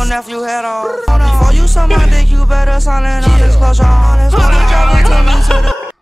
your nephew head off. Before you suck my dick, you better sign it on disclosure.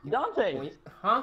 Dante, Huh?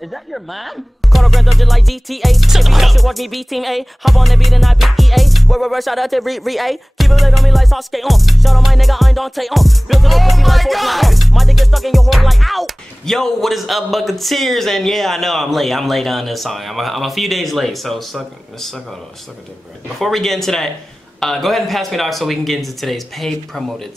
is that your man? Call a grand up just like GTA. If you watch watch me B Team A. Hop on the beat and I beat EA. Word, word, word, shout out to Re, Re A. Keep it lit on me like Sasuke, on. Shout out my nigga, I ain't Dante, on. Built to the pussy like oh Fortnite, on. My dick is stuck in your horn like, ow! Yo, what is up, Bucketeers? And yeah, I know I'm late. I'm late on this song. I'm a, I'm a few days late, so suck, suck on suck a dick, right? Before we get into that, uh, go ahead and pass me doc so we can get into today's paid promoted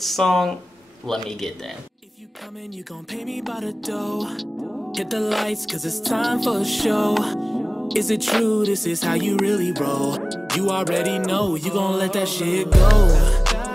song. Let me get that. If you coming, you gon' pay me by the dough. Hit the lights, cause it's time for a show. Is it true? This is how you really roll. You already know you gon' let that shit go.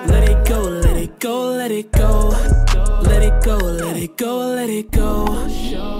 Let it go, let it go, let it go. Let it go, let it go, let it go.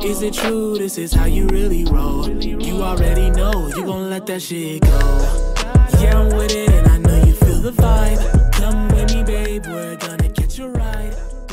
Is it true? This is how you really roll. You already know you gon' let that shit go. Yeah, I'm with it, and I know you the vibe. Come with me, babe, we're gonna.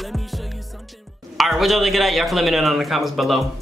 Let me show you something. All right, what y'all think of that? Y'all can let me know in the comments below.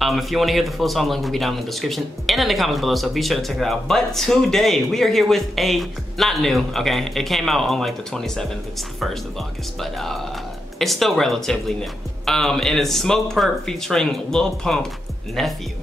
Um, if you want to hear the full song, link will be down in the description and in the comments below, so be sure to check it out. But today, we are here with a, not new, okay? It came out on like the 27th, it's the 1st of August, but uh, it's still relatively new. Um, and it's Smokepurpp featuring Lil Pump Nephew.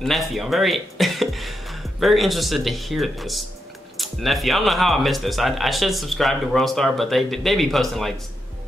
Nephew, I'm very, very interested to hear this. Nephew, I don't know how I missed this. I, I should subscribe to Worldstar, but they, they be posting like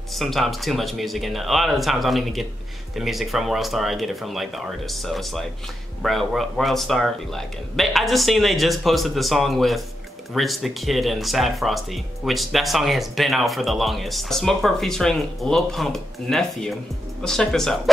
sometimes too much music and a lot of the times I don't even get the music from Worldstar, I get it from like the artist. So it's like, bro, World, Worldstar be lacking. They, I just seen they just posted the song with Rich the Kid and Sad Frosty, which that song has been out for the longest. Smokepurpp featuring Lil Pump Nephew. Let's check this out.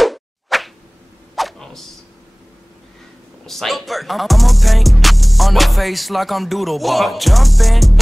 I'm, I'm paint on the face like I'm doodle bar. Jumping.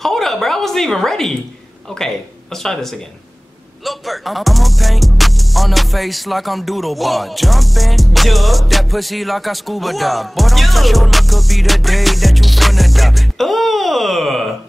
Hold up, bro. I wasn't even ready. Okay, let's try this again. I'm, I'm a paint on the face like I'm doodle bar. Jumping. Yeah. That pussy like I scuba dive. Boy, don't touch your luck, could be the day that you finna die. Ugh.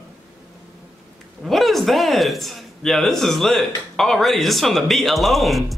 What is that? Yeah, this is lit already, just from the beat alone.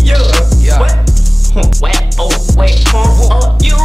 Yeah. Yeah. What? Wet. Oh, uh, you.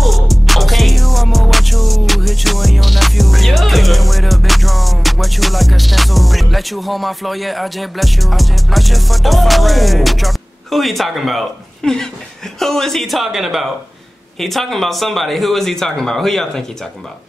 Okay. you, I'ma watch you, hit you and your nephew. Yeah. Came in with a big drum, wet you like a stencil. Let you hold my flow, yeah, I just bless you. I just, I just fucked the fire. Who he talking about? Who is he talking about? He talking about somebody. Who is he talking about? Who y'all think he talking about?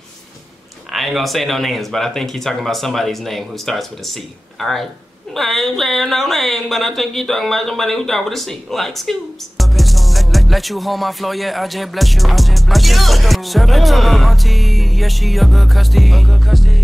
I ain't gonna say no names, but I think he talking about somebody's name who starts with a C. All right. I ain't saying no name, but I think he talking about somebody who starts with a C, like Scoops. Let, let, let you hold my flow, yeah, I just bless you. I just, I just fucked the Servant to my auntie, yeah, she a good custody.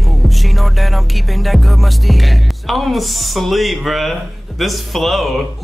Ooh, she know that I'm keeping that good musty. I'm asleep, bruh. This flow.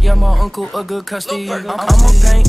Yeah, my uncle a good custody. I'm, I'm a paint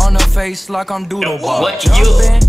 on the face like I'm doodle bar. What? Jumping,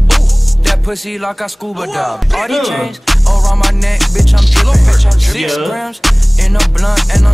that pussy like I scuba dive. All these chains around my neck, bitch, I'm dripping. Six Yeah. grams in a blunt and I'm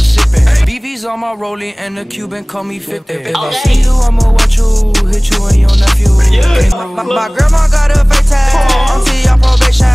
sipping. BV's on my rollie and the Cuban call me 50. If I see you, I'ma watch you, hit you and your nephew. Yeah. My, my grandma got a fake tag, auntie on probation.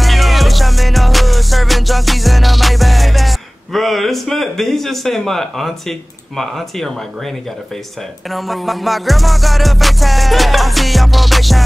Bitch, I'm in the hood serving junkies in a Maybach. Bro, this man, did he just say my auntie, my auntie or my granny got a face tat? And I'm my, my, my grandma got a fake tag. Auntie on probation.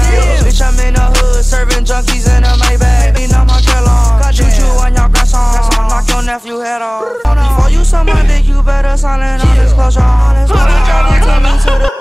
Bitch, I'm in the hood serving junkies in a Maybach. Your nephew head off. Before you suck my dick, you better sign it on disclosure. Wanna drive you to me to the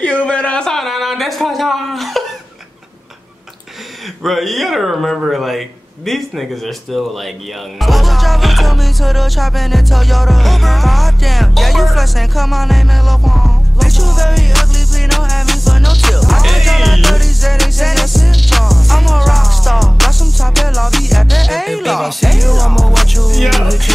You better sign on this Bro, you gotta remember, like, these niggas are still, like, young. Wanna drive you to me to the trap in a Toyota. God damn, yeah, you flexing. Come on, name it Bitch, you very ugly, please don't have me for no tip. I can tell Hey. that 30 Xanax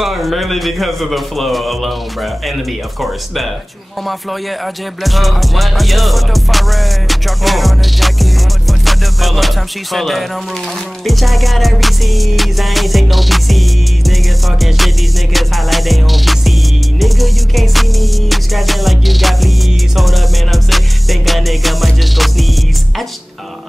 song merely because of the flow alone, bro. And the beat, of course. The On my floor, yeah, I just bless you. I just, what? I just Yeah. put the fire red, drop it oh. on the jacket. For, for the Hold big up, time she said hold that up. I'm rude. Bitch, I got a Reese's. I ain't take no PCs. Niggas talking shit. These niggas highlight like they on PC. Nigga, you can't see me. Scratching like you got fleas. Hold up, man, I'm sick. Think a nigga might just go sneeze. I just, oh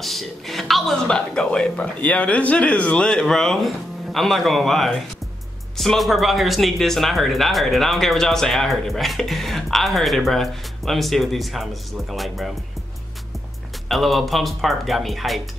shit. I was about to go in, bro. Yo, this shit is lit, bro. I'm not gonna lie. Smokepurpp out here sneak this and I heard it. I heard it. I don't care what y'all say. I heard it, bro. I heard it, bro. Let me see what these comments is looking like, bro. LOL Pumps Parp got me hyped.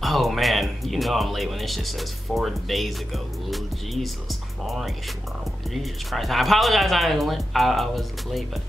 Oh man, you know I'm late when this shit says four days ago. Ooh, Jesus Christ, bro. Jesus Christ. I apologize I, I, I was late, but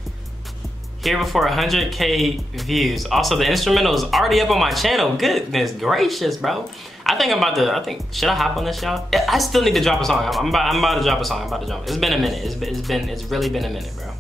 here before 100k views. Also, the instrumental is already up on my channel. Goodness gracious, bro. I think I'm about to, I think, should I hop on this, y'all? I still need to drop a song. I'm, I'm, about, I'm about to drop a song. I'm about to drop. It's been a minute. It's been, it's been, it's really been a minute, bro.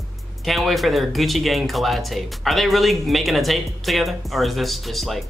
Can't wait for their Gucci Gang collab tape. Are they really making a tape together? Or is this just like,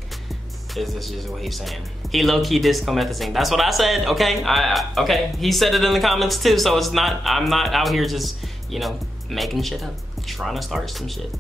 is this just what he's saying? He low-key discomethazine. That's what I said, okay? I, I, okay, he said it in the comments too, so it's not, I'm not out here just, you know, making shit up. Trying to start some shit.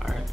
All right.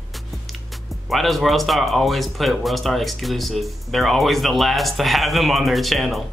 Why does Worldstar always put Worldstar exclusive? They're always the last to have them on their channel.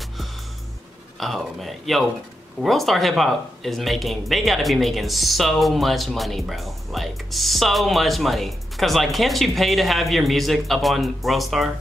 Oh man, yo, Worldstar Hip Hop is making, they gotta be making so much money, bro. Like, so much money. Cause like, can't you pay to have your music up on Worldstar?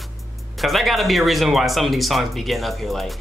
Cause that gotta be a reason why some of these songs be getting up here. Like,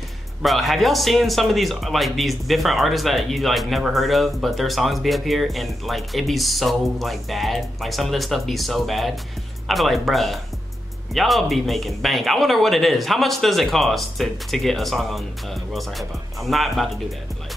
bro, have y'all seen some of these, like these different artists that you like never heard of, but their songs be up here and like, it be so like bad. Like some of this stuff be so bad. I'd be like, bruh, y'all be making bank. I wonder what it is. How much does it cost to, to get a song on uh, Worldstar Hip Hop? I'm not about to do that. Like,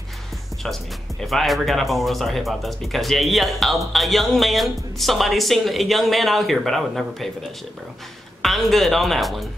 trust me. If I ever got up on Worldstar Hip Hop, that's because yeah, yeah, a, a young man, somebody seen a young man out here, but I would never pay for that shit, bro. I'm good on that one.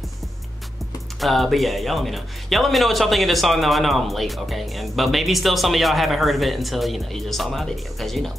Uh, but yeah, y'all let me know. Y'all let me know what y'all think of this song though. I know I'm late, okay? And but maybe still some of y'all haven't heard of it until you know you just saw my video, cause you know.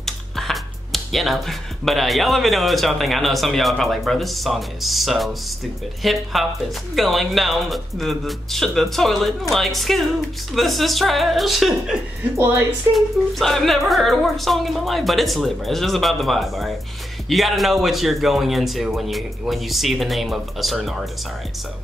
You know. But uh, y'all let me know what y'all think. I know some of y'all are probably like, bro, this song is so stupid. Hip hop is going down the, the, the, the toilet like scoops. This is trash. like scoops. I've never heard a worse song in my life, but it's lit, bro. It's just about the vibe, all right? You gotta know what you're going into when you when you see the name of a certain artist, all right? So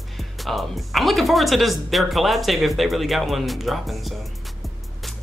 um, I'm looking forward to this their collab tape if they really got one dropping, so.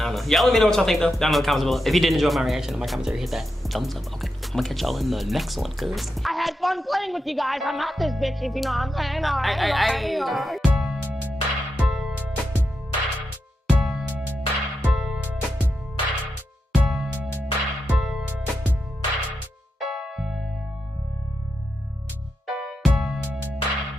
I don't know. Y'all let me know what y'all think though down in the comments below. If you did enjoy my reaction to my commentary, hit that thumbs up. Okay, I'm gonna catch y'all in the next one, cuz. I had fun playing with you guys. I'm not this bitch, if you know what I'm saying. All right, I- I- all right, all right.